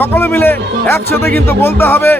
সকলে মিলে একসাথে কিন্তু বলতে হবে,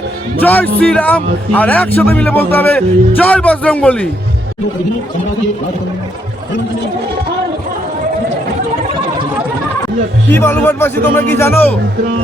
জয় শ্রীরাম, আর একসাথে মিলে বলতে হবে, জয় বজরং বলি কি বালুঘাটবাসী, তোমরা কি জানো?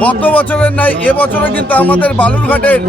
গত বছরের নাই এবছরে কিন্তু আমাদের বালুরঘাটের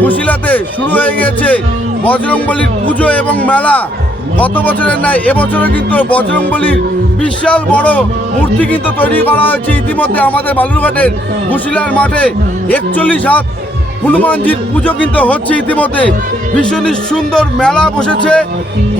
কুশিলাতে শুরু হয়ে গেছে বজরংবলির পুজো এবং মেলা। গত বছরের নাই এবছরে কিন্তু বজরংবলির বিশাল বড় মূর্তি কিন্তু তৈরি করা হয়েছে। ইতিমধ্যে আমাদের বালুরঘাটের কুশিলার মাঠে একচল্লিশ হাত হনুমানজির পুজো কিন্তু হচ্ছে ইতিমধ্যে। ভীষণই সুন্দর মেলা বসেছে।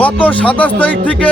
গত সাতাশ তারিখ থেকে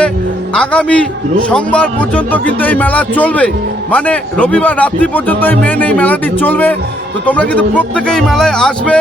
আগামী সোমবার পর্যন্ত কিন্তু এই মেলা চলবে। মানে রবিবার রাত্রি পর্যন্ত এই মেন এই মেলাটি চলবে। তো তোমরা কিন্তু প্রত্যেকেই মেলায় আসবে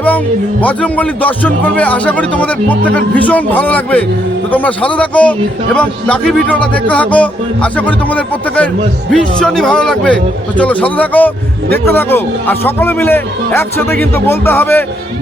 এবং বজরঙ্গলির দর্শন করবে। আশা করি তোমাদের প্রত্যেকের ভীষণ ভালো লাগবে। তো তোমরা সাথে থাকো এবং বাকি ভিডিওটা দেখতে থাকো। আশা করি তোমাদের প্রত্যেকের ভীষণই ভালো লাগবে। তো চলো সাথে থাকো, দেখতে থাকো, আর সকলে মিলে একসাথে কিন্তু বলতে হবে,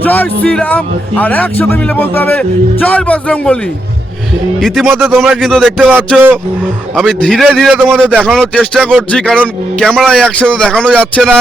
জয় শ্রীরাম। আর একসাথে মিলে বলতে হবে, জয় বজরঙ্গলি ইতিমধ্যে তোমরা কিন্তু দেখতে পাচ্ছ, আমি ধীরে ধীরে তোমাদের দেখানোর চেষ্টা করছি, কারণ ক্যামেরায় একসাথে দেখানো যাচ্ছে না।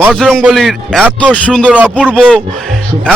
বজরংবলির এত সুন্দর অপূর্ব,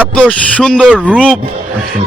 এত সুন্দর রূপ,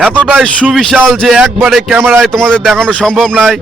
এতটাই সুবিশাল যে একবারে ক্যামেরায় তোমাদের দেখানো সম্ভব নয়।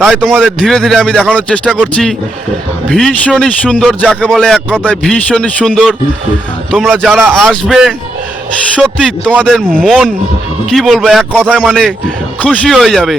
তাই তোমাদের ধীরে ধীরে আমি দেখানোর চেষ্টা করছি। ভীষণই সুন্দর, যাকে বলে এক কথায় ভীষণই সুন্দর। তোমরা যারা আসবে, সত্যি তোমাদের মন, কি বলব, এক কথায় মানে খুশি হয়ে যাবে।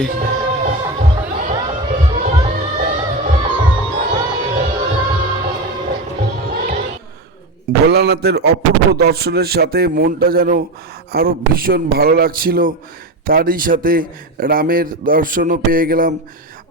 ভোলানাথের অপূর্ব দর্শনের সাথে মনটা যেন আরও ভীষণ ভালো লাগছিল। তারই সাথে রামের দর্শনও পেয়ে গেলাম।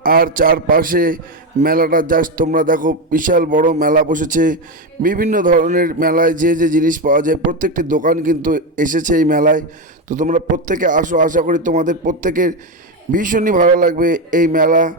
আর চারপাশে মেলাটা জাস্ট তোমরা দেখো, বিশাল বড় মেলা বসেছে। বিভিন্ন ধরনের মেলায় যে যে জিনিস পাওয়া যায়, প্রত্যেকটি দোকান কিন্তু এসেছে এই মেলায়। তো তোমরা প্রত্যেকে আসো, আশা করি তোমাদের প্রত্যেকের ভীষণই ভালো লাগবে এই মেলা।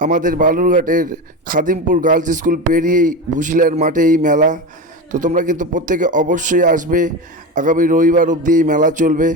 আমাদের বালুরঘাটের খাদিমপুর গার্লস স্কুল পেরিয়েই ভুশিলার মাঠে এই মেলা। তো তোমরা কিন্তু প্রত্যেকে অবশ্যই আসবে আগামী রবিবার অবধি এই মেলা চলবে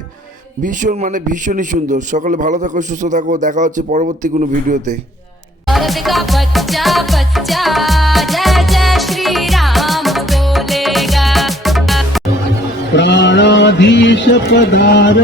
ভীষণ মানে ভীষণই সুন্দর সকলে ভালো থাকো সুস্থ থাকো দেখা হচ্ছে পরবর্তী কোনো ভিডিওতে औरत का बच्चा बच्चा जय जय श्री राम बोलेगा प्राणाधीश पदार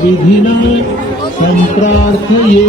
विधिना सम्प्रार्थये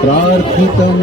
प्रार्थितम्।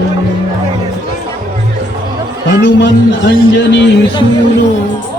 हनुमन् अञ्जनी सूनो।